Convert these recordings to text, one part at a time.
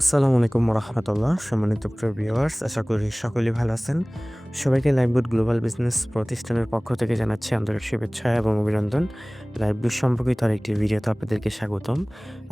আসসালামু আলাইকুম রহমতুল্লাহ সম্মানিত প্রিয় ভিউয়ার্স আশা করি সকলেই ভালো আছেন। সবাইকে লাইভবুড গ্লোবাল বিজনেস প্রতিষ্ঠানের পক্ষ থেকে জানাচ্ছি আন্তরিক শুভেচ্ছা এবং অভিনন্দন। লাইভবুড সম্পর্কিত আরেকটি ভিডিওতে আপনাদেরকে স্বাগতম।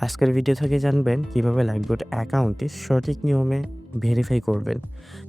আজকের ভিডিও থেকে জানবেন কীভাবে লাইভবুড অ্যাকাউন্টটি সঠিক নিয়মে ভেরিফাই করবেন।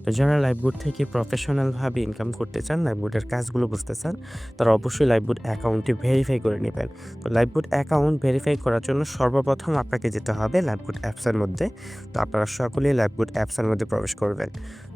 তো যারা লাইভবুড থেকে প্রফেশনালভাবে ইনকাম করতে চান লাইভবুডের কাজগুলো বুঝতে চান, তারা অবশ্যই লাইভবুড অ্যাকাউন্টটি ভেরিফাই করে নেবেন। তো লাইভবুড অ্যাকাউন্ট ভেরিফাই করার জন্য সর্বপ্রথম আপনাকে যেতে হবে লাইভবুড অ্যাপসের মধ্যে। তো আপনারা সকলেই লাইভবুড অ্যাপসের মধ্যে প্রবেশ করবেন।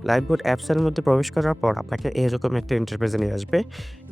লাইভবুড অ্যাপসের মধ্যে প্রবেশ করার পর আপনাকে এরকম একটা ইন্টারপ্রেজে নিয়ে আসবে।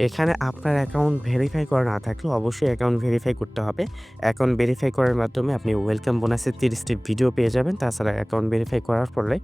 এখানে আপনার অ্যাকাউন্ট ভেরিফাই করা না থাকলে অবশ্যই অ্যাকাউন্ট ভেরিফাই করতে হবে। অ্যাকাউন্ট ভেরিফাই করার মাধ্যমে আপনি ওয়েলকাম বোনাসের তিরিশটি ভিডিও পেয়ে যাবেন। তাছাড়া অ্যাকাউন্ট ভেরিফাই করার ফলে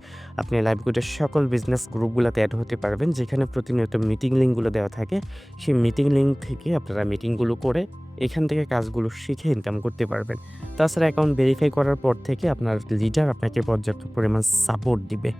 আপনি লাইভগুডের সকল বিজনেস গ্রুপগুলোতে অ্যাড হতে পারবেন। যেখানে প্রতিনিয়ত মিটিং লিঙ্কগুলো দেওয়া থাকে। সেই মিটিং লিঙ্ক থেকে আপনারা মিটিংগুলো করে এখান থেকে কাজগুলো শিখে ইনকাম করতে পারবেন। তাছাড়া অ্যাকাউন্ট ভেরিফাই করার পর থেকে আপনার লিডার আপনাকে পর্যাপ্ত পরিমাণ সাপোর্ট দিবে।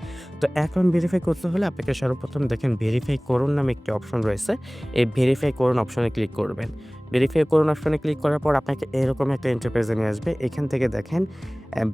তো অ্যাকাউন্ট ভেরিফাই করতে হলে আপনাকে সর্বপ্রথম দেখেন ভেরিফাই করুন নামে একটি অপশন রয়েছে। এই ভেরিফাই করুন অপশনে ক্লিক করবেন। ভেরিফাই করুন অপশনে ক্লিক করার পর আপনাকে এরকম একটা ইন্টারপ্রেজে নিয়ে আসবে। এখান থেকে দেখেন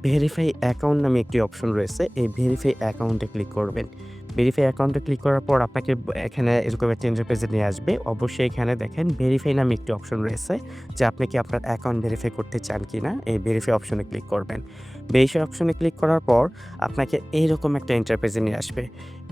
ভেরিফাই অ্যাকাউন্ট নামে একটি অপশন রয়েছে। এই ভেরিফাই অ্যাকাউন্টে ক্লিক করবেন। ভেরিফাই অ্যাকাউন্টে ক্লিক করার পর আপনাকে এখানে এরকম একটা ইন্টারপ্রেজে নিয়ে আসবে। অবশ্যই এখানে দেখেন ভেরিফাই নামে একটি অপশন রয়েছে, যে আপনি কি আপনার অ্যাকাউন্ট ভেরিফাই করতে চান কি না এই ভেরিফাই অপশনে ক্লিক করবেন। ভেরিফাই অপশনে ক্লিক করার পর আপনাকে এইরকম একটা ইন্টারপ্রেজে নিয়ে আসবে।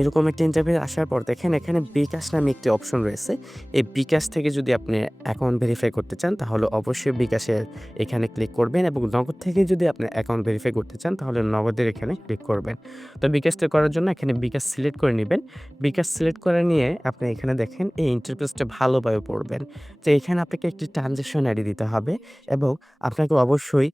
এরকম একটা ইন্টারভিউ আসার পর দেখেন এখানে বিকাশ নামে একটি অপশন রয়েছে। এই বিকাশ থেকে যদি আপনি অ্যাকাউন্ট ভেরিফাই করতে চান, তাহলে অবশ্যই বিকাশের এখানে ক্লিক করবেন এবং নগদ থেকে যদি আপনি অ্যাকাউন্ট ভেরিফাই করতে চান, তাহলে নগদের এখানে ক্লিক করবেন। তো বিকাশটা করার জন্য এখানে বিকাশ সিলেক্ট করে নেবেন। বিকাশ সিলেক্ট করে নিয়ে আপনি এখানে দেখেন এই ইন্টারফেসটা ভালোভাবে পড়বেন। তো এখানে আপনাকে একটি ট্রানজ্যাকশন আইডি দিতে হবে এবং আপনাকে অবশ্যই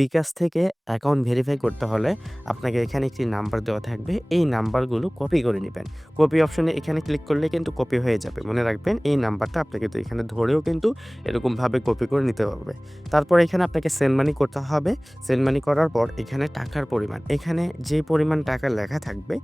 বিকাশ থেকে অ্যাকাউন্ট ভেরিফাই করতে হলে আপনাকে এখানে একটি নাম্বার দেওয়া থাকবে। এই নাম্বারগুলো কপি করে নেবেন। কপি অপশনে এখানে ক্লিক করলে কিন্তু কপি হয়ে যাবে। মনে রাখবেন, এই নাম্বারটা আপনাকে তো এখানে ধরেও কিন্তু এরকমভাবে কপি করে নিতে হবে। তারপর এখানে আপনাকে সেন্ড মানি করতে হবে। সেন্ড মানি করার পর এখানে টাকার পরিমাণ। এখানে যে পরিমাণ টাকা লেখা থাকবে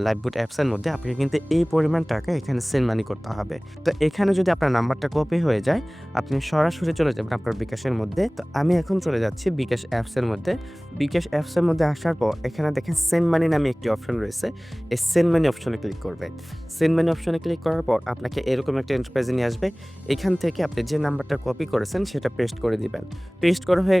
লাইভবুট অ্যাপসের মধ্যে আপনাকে কিন্তু এই পরিমাণ টাকা এখানে সেন্ড মানি করতে হবে। তো এখানে যদি আপনার নাম্বারটা কপি হয়ে যায়, আপনি সরাসরি চলে যাবেন আপনার বিকাশের মধ্যে। তো আমি এখন চলে যাচ্ছি বিকাশ অ্যাপসের মধ্যে। বিকাশ অ্যাপসের মধ্যে আসার পর, এখানে দেখেন সেন্ড মানি নামে একটি অপশন রয়েছে। এই সেন্ড মানি অপশনে ক্লিক করবেন সেন্ড মানি অপশনে ক্লিক করার পর, আপনাকে এরকম একটা এন্টারপ্রাইজে নিয়ে আসবে। এখান থেকে আপনি যে নাম্বারটা কপি করেছেন, সেটা পেস্ট করে দিবেন। পেস্ট করা হয়ে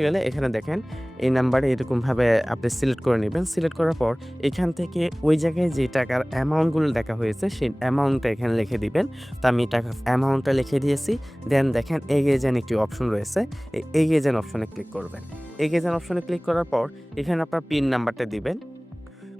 গেলে এখানে দেখেন, এই নাম্বারে এরকমভাবে আপনি সিলেক্ট করে নেবেন। সিলেক্ট করার পর, এখান থেকে ওই জায়গায় যে টাকার অ্যামাউন্টগুলো দেখা হয়েছে, সেই অ্যামাউন্টটা এখানে লিখে দিবেন। তো আমি টাকার অ্যামাউন্টটা লিখে দিয়েছি। দেন দেখেন, এগিয়ে যান একটি অপশন রয়েছে। এগিয়ে যান অপশনে ক্লিক করবেন। এগিয়ে যান অপশনে ক্লিক করার পর, এখানে আপনার পিন নাম্বারটা দিবেন।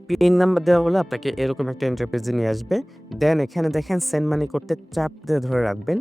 পিন নাম্বার দেওয়া হলে আপনাকে এরকম একটা ইন্টারপ্রেজে নিয়ে আসবে। দেন এখানে দেখেন সেন্ড মানি করতে চাপ দিয়ে ধরে রাখবেন।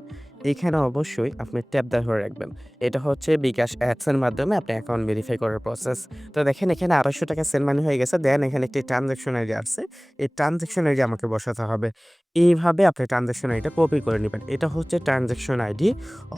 এখানে অবশ্যই আপনি ট্যাপ দিয়ে ধরে রাখবেন। এটা হচ্ছে বিকাশ অ্যাপসের মাধ্যমে আপনি অ্যাকাউন্ট ভেরিফাই করার প্রসেস তো দেখেন এখানে আড়াইশো টাকা সেন্ড মানি হয়ে গেছে। দেন এখানে একটি ট্রানজ্যাকশন আইডি আসছে। এই ট্রানজ্যাকশন আইডি আমাকে বসাতে হবে। এইভাবে আপনি ট্রানজ্যাকশন আইডিটা কপি করে নেবেন। এটা হচ্ছে ট্রানজ্যাকশন আইডি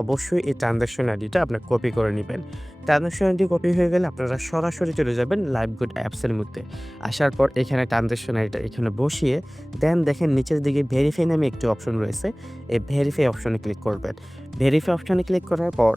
অবশ্যই এই ট্রানজ্যাকশন আইডিটা আপনি কপি করে নেবেন। ট্রানজ্যাকশন আইডি কপি হয়ে গেলে আপনারা সরাসরি চলে যাবেন লাইভ গুড অ্যাপসের মধ্যে। আসার পর এখানে ট্রানজ্যাকশন আইডিটা এখানে বসিয়ে দেন দেখেন নিচের দিকে ভেরিফাই নামে একটি অপশন রয়েছে। এই ভেরিফাই অপশনে ক্লিক করবেন। ভেরিফাই অপশনে ক্লিক করার পর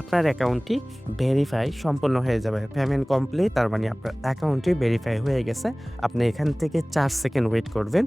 আপনার অ্যাকাউন্টটি ভেরিফাই সম্পন্ন হয়ে যাবে। পেমেন্ট কমপ্লিট তার মানে আপনার অ্যাকাউন্টটি ভেরিফাই হয়ে গেছে। আপনি এখান থেকে চার সেকেন্ড ওয়েট করবেন।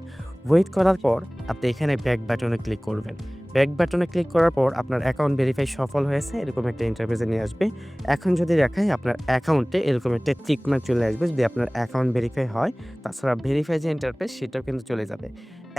ওয়েট করার পর আপনি এখানে ব্যাক বাটনে ক্লিক করবেন। ব্যাক বাটনে ক্লিক করার পর আপনার অ্যাকাউন্ট ভেরিফাই সফল হয়েছে, এরকম একটা ইন্টারভিউজে নিয়ে আসবে। এখন যদি দেখায় আপনার অ্যাকাউন্টে এরকম একটা টিকমার্ক চলে আসবে, যদি আপনার অ্যাকাউন্ট ভেরিফাই হয়, তাছাড়া ভেরিফাই যে ইন্টারফেস সেটাও কিন্তু চলে যাবে।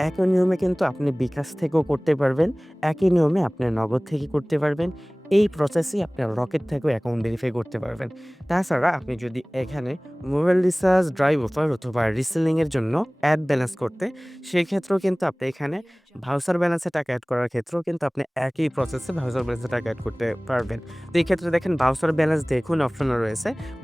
একই নিয়মে কিন্তু আপনি বিকাশ থেকেও করতে পারবেন, একই নিয়মে আপনি নগদ থেকে করতে পারবেন। এই প্রসেসই আপনি রকেট থেকেও অ্যাকাউন্ট ভেরিফাই করতে পারবেন। তাছাড়া আপনি যদি এখানে মোবাইল রিচার্জ ড্রাইভ অফার অথবা রিসেলিংয়ের জন্য অ্যাড ব্যালেন্স করতে, সেক্ষেত্রেও কিন্তু আপনি এখানে ভাউচার ব্যালেন্সে টাকা অ্যাড করার ক্ষেত্রেও কিন্তু আপনি একই প্রসেসে ভাউচার ব্যালেন্সে টাকা অ্যাড করতে পারবেন। তো এই ক্ষেত্রে দেখেন ভাউচার ব্যালেন্স দেখুন অপশনে রয়েছে।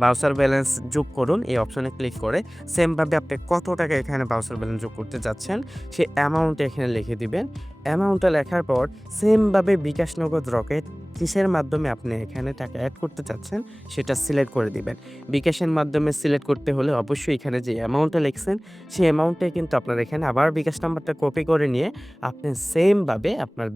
ভাউচার ব্যালেন্স যোগ করুন, এই অপশনে ক্লিক করে সেমভাবে আপনি কত টাকা এখানে ভাউচার ব্যালেন্স যোগ করতে যাচ্ছেন, সেই অ্যামাউন্ট এখানে লিখে দিবেন। অ্যামাউন্টটা লেখার পর সেমভাবে বিকাশ নগদ রকেট কিসের মাধ্যমে আপনি এখানে টাকা অ্যাড করতে চাচ্ছেন, সেটা সিলেক্ট করে দিবেন। বিকাশের মাধ্যমে সিলেক্ট করতে হলে অবশ্যই এখানে যে অ্যামাউন্টটা লিখছেন, সেই অ্যামাউন্টে কিন্তু আপনার এখানে আবার বিকাশ নাম্বারটা কপি করে নিয়ে আপনি সেমভাবে আপনার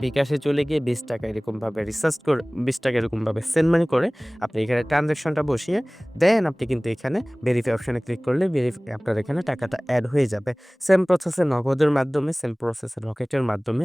বিকাশে চলে গিয়ে বিশ টাকা এরকমভাবে রিসার্চ করে, বিশ টাকা এরকমভাবে সেন্ড মানি করে আপনি এখানে ট্রানজ্যাকশনটা বসিয়ে দেন আপনি কিন্তু এখানে ভেরিফাই অপশনে ক্লিক করলে ভেরিফাই আপনার এখানে টাকাটা অ্যাড হয়ে যাবে। সেম প্রসেসে নগদের মাধ্যমে সেম প্রসেসে রকেটের মাধ্যমে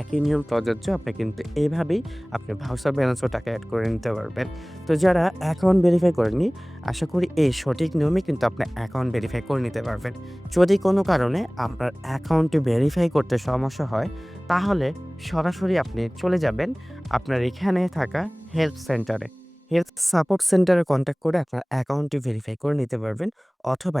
একই নিয়ম প্রযোজ্য। আপনি কিন্তু এইভাবেই আপনি ভাউচার ব্যালেন্সও টাকা অ্যাড করে নিতে পারবেন। তো যারা অ্যাকাউন্ট ভেরিফাই করেননি, আশা করি এই সঠিক নিয়মে কিন্তু আপনি অ্যাকাউন্ট ভেরিফাই করে নিতে পারবেন। যদি কোনো কারণে আপনার অ্যাকাউন্টটি ভেরিফাই করতে সমস্যা হয়, তাহলে সরাসরি আপনি চলে যাবেন আপনার এখানে থাকা হেল্প সেন্টারে হেলথ সাপোর্ট সেন্টারে কন্ট্যাক্ট করে আপনার অ্যাকাউন্টটি ভেরিফাই করে নিতে পারবেন। অথবা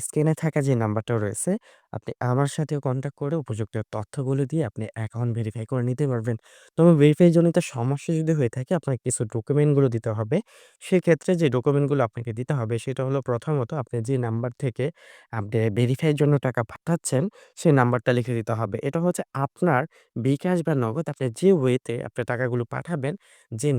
স্ক্রিনে থাকা যে নাম্বারটা রয়েছে, আপনি আমার সাথেও কন্ট্যাক্ট করে উপযুক্ত তথ্যগুলো দিয়ে আপনি অ্যাকাউন্ট ভেরিফাই করে নিতে পারবেন। তবে ভেরিফাই জনিত সমস্যা যদি হয়ে থাকে আপনার কিছু ডকুমেন্টগুলো দিতে হবে। সেক্ষেত্রে যে ডকুমেন্টগুলো আপনাকে দিতে হবে, সেটা হলো প্রথমত আপনি যে নাম্বার থেকে আপনি ভেরিফাইয়ের জন্য টাকা পাঠাচ্ছেন, সেই নাম্বারটা লিখে দিতে হবে। এটা হচ্ছে আপনার বিকাশ বা নগদ, আপনি যে ওয়েতে আপনি টাকাগুলো পাঠাবেন, যে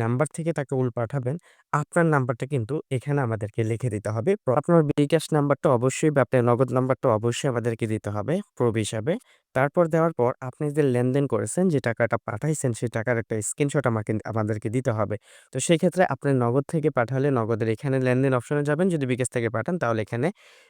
নাম্বার থেকে টাকাগুলো পাঠাবেন, আপনার নাম্বারটা কিন্তু এখানে আমাদেরকে লিখে দিতে হবে। আপনার বিকাশ নাম্বারটা অবশ্যই আপনার নগদ নাম্বারটা অবশ্যই আমাদেরকে দিতে হবে প্রুফ হিসাবে। তারপর দেওয়ার পর আপনি যে লেনদেন করেছেন, যে টাকাটা পাঠাইছেন, সেই টাকার একটা স্ক্রিনশট আমাকে আমাদেরকে দিতে হবে। তো সেই ক্ষেত্রে আপনি নগদ থেকে পাঠালে নগদের এখানে লেনদেন অপশনে যাবেন। যদি বিকাশ থেকে পাঠান তাহলে এখানে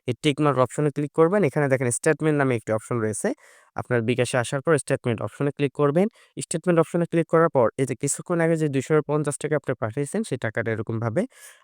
এই টিক মার্ক অপশনে ক্লিক করবেন। এখানে দেখেন স্টেটমেন্ট নামে একটি অপশন রয়েছে। আপনার বিকাশে আসার পর স্টেটমেন্ট অপশনে ক্লিক করবেন। স্টেটমেন্ট অপশনে ক্লিক করার পর এই যে কিছুক্ষণ আগে যে ৳২৫০ আপনি পাঠিয়েছেন সেই টাকাটা এরকমভাবে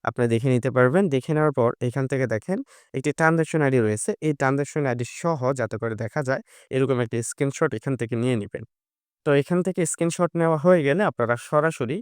আপনি দেখে নিতে পারবেন। দেখে নেওয়ার পর এখান থেকে দেখেন একটি ট্রান্সেকশন আইডি রয়েছে। এই ট্রান্সেকশন আইডি সহ যাতে করে দেখা যায় এরকম স্ক্রিনশট এখান থেকে নিয়ে নিবেন। তো এখান থেকে স্ক্রিনশট নেওয়া হয়ে গেলে আপনারা সরাসরি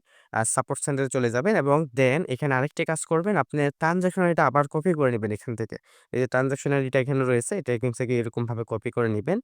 সাপোর্ট সেন্টারে চলে যাবেন এবং দেন এখানে আরেকটি কাজ করবেন। আপনি ট্রান্সেকশন আইডিটা আবার কপি করে নিবেন এখান থেকে। এই যে ট্রান্সেকশন আইডিটা এখানে রয়েছে, এটা এখান থেকে এরকমভাবে কপি করে নিবেন।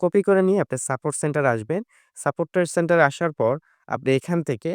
কপি করে নিয়ে আপনি সাপোর্ট সেন্টারে আসবেন। সাপোর্ট সেন্টারে আসার পর আপনি এখান থেকে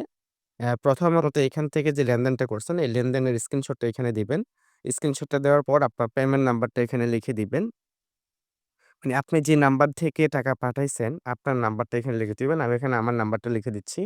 প্রথমত এখান থেকে যে লেনদেনটা করছেন, এই লেনদেনের স্ক্রিনশটটা এখানে দিবেন। স্ক্রিনশটটা দেওয়ার পর আপনার পেমেন্ট নাম্বারটা এখানে লিখে দিবেন। মানে আপনি যে নাম্বার থেকে টাকা পাঠাইছেন, আপনার নাম্বারটা এখানে লিখে দিবেন। আমি এখানে আমার নাম্বারটা লিখে দিচ্ছি।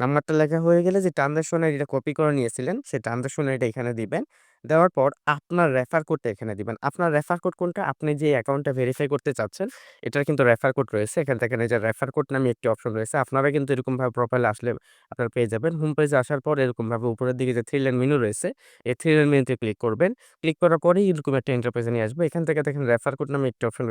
নাম্বারটা লেখা হয়ে গেলে যে ট্রান্সেকশন আইডিটা কপি করে নিয়েছিলেন, সেই ট্রান্সেকশন আইডিটা এখানে দিবেন। দেওয়ার পর আপনার রেফার কোডটা এখানে দিবেন। আপনার রেফার কোড কোনটা? আপনি যে অ্যাকাউন্টটা ভেরিফাই করতে চাচ্ছেন, এটার কিন্তু রেফার কোড রয়েছে। এখান থেকে যে রেফার কোড নামে একটি অপশন রয়েছে। আপনারা কিন্তু এরকমভাবে প্রোফাইলে আসলে আপনারা পেয়ে যাবেন। হোম পেজে আসার পর এরকমভাবে উপরের দিকে যে থ্রি লাইন মেনু রয়েছে, এই থ্রি লাইন মেনুতে ক্লিক করবেন। ক্লিক করার পরেই এরকম একটা ইন্টারফেসে নিয়ে আসবে। এখান থেকে দেখেন রেফার কোড নামে একটি অপশন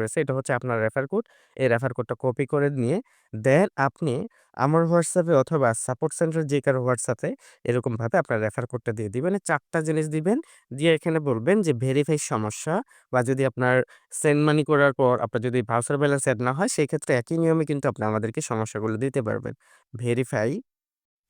রয়েছে। এটা হচ্ছে আপনার রেফার কোড। এই রেফার কোডটা কপি করে নিয়ে দেন আপনি আমার হোয়াটসঅ্যাপে অথবা সাপোর্ট সেন্টার যে কারও হোয়াটসঅ্যাপে এরকমভাবে আপনার রেফার কোডটা দিয়ে দিবেন। চারটা জিনিস দিবেন। দিয়ে এখানে বলবেন যে ভেরিফাই সমস্যা বা যদি আপনার সেন্ড মানি করার পর আপনার যদি ভাউচার ব্যালেন্স এড না হয় সেক্ষেত্রে একই নিয়মে কিন্তু আপনি আমাদেরকে সমস্যাগুলো দিতে পারবেন। ভেরিফাই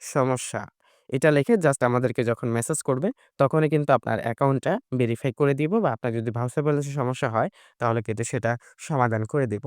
সমস্যা। এটা লিখে জাস্ট আমাদেরকে যখন মেসেজ করবে, তখনই কিন্তু আপনার অ্যাকাউন্টটা ভেরিফাই করে দিব বা আপনার যদি ভাউচার ব্যালেন্সের সমস্যা হয়, তাহলে কিন্তু সেটা সমাধান করে দিব।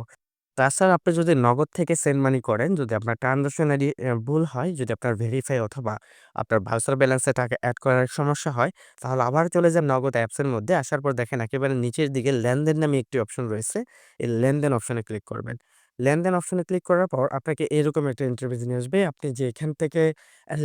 তাছাড়া আপনি যদি নগদ থেকে সেন্ড মানি করেন, যদি আপনার ট্রানজাকশন আইডি ভুল হয়, যদি আপনার ভেরিফাই অথবা আপনার ভাউচার ব্যালেন্সে টাকা অ্যাড করার সমস্যা হয়, তাহলে আবার চলে যান নগদ অ্যাপসের মধ্যে। আসার পর দেখেন একেবারে নিচের দিকে লেনদেন নামে একটি অপশন রয়েছে। এই লেনদেন অপশনে ক্লিক করবেন। লেনদেন অপশনে ক্লিক করার পর আপনাকে এরকম একটা ইন্টারভিউ নিয়ে আসবে। আপনি যে এখান থেকে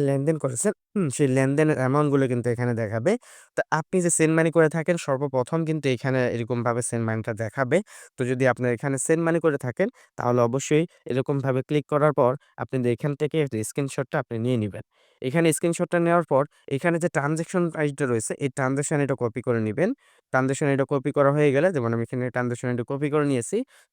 লেনদেন করেছেন, সেই লেনদেনের অ্যামাউন্টগুলো কিন্তু এখানে দেখাবে। তো আপনি যে সেন্ড মানি করে থাকেন সর্বপ্রথম কিন্তু এখানে এরকমভাবে সেন্ড মানিটা দেখাবে। তো যদি আপনার এখানে সেন্ড মানি করে থাকেন তাহলে অবশ্যই এরকমভাবে ক্লিক করার পর আপনি এখান থেকে স্ক্রিনশটটা আপনি নিয়ে নিবেন। এখানে স্ক্রিনশটটা নেওয়ার পর, এখানে যে ট্রান্সেকশন আইডিটা রয়েছে, এই ট্রান্সেকশন এটা কপি করে নিবেন। ট্রান্সেকশন এটা কপি করা হয়ে গেলে, যেমন আমি এখানে ট্রান্সেকশন আইডি কপি করে নিয়েছি।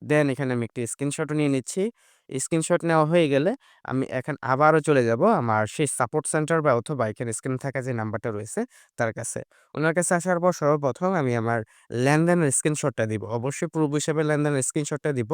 দেন এখানে আমি একটি স্ক্রিনশটও নিয়ে নিচ্ছি। স্ক্রিনশট নেওয়া হয়ে গেলে, আমি এখন আবারও চলে যাব আমার সেই সাপোর্ট সেন্টার বা অথবা এখানে স্ক্রিনে থাকা যে নাম্বারটা রয়েছে, তার কাছে। ওনার কাছে আসার পর সর্বপ্রথম আমি আমার লেনদেনের স্ক্রিনশটটা দিব। অবশ্যই প্রুফ হিসাবে লেনদেনের স্ক্রিনশটটা দিব।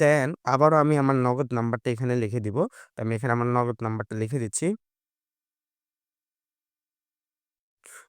দেন আবারও আমি আমার নগদ নাম্বারটা এখানে লিখে দিব। তো আমি এখানে আমার নগদ নাম্বারটা লিখে দিচ্ছি।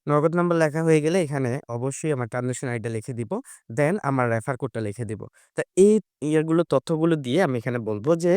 নগদ নাম্বার লেখা হয়ে গেলে এখানে অবশ্যই আমার ট্রানজেকশন আইডিটা লিখে দিব। দেন আমার রেফার কোডটা লিখে দিব। তা এই ইয়েগুলো তথ্যগুলো দিয়ে আমি এখানে বলব যে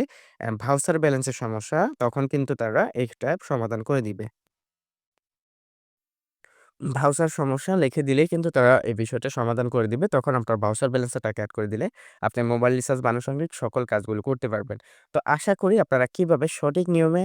ভাউচার ব্যালেন্সের সমস্যা তখন কিন্তু তারা এটা সমাধান করে দিবে। ভাউচার সমস্যা লিখে দিলে কিন্তু তারা এই বিষয়টা সমাধান করে দিবে। তখন আপনার ভাউচার ব্যালেন্সে টাকা অ্যাড করে দিলে আপনি মোবাইল রিচার্জ আনুষঙ্গিক সকল কাজগুলো করতে পারবেন। তো আশা করি আপনারা কীভাবে সঠিক নিয়মে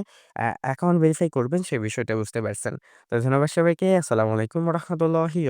অ্যাকাউন্ট ভেরিফাই করবেন সেই বিষয়টা বুঝতে পারছেন। তো ধন্যবাদ সবাইকে। আসসালামু আলাইকুম রহমতুল্লাহি।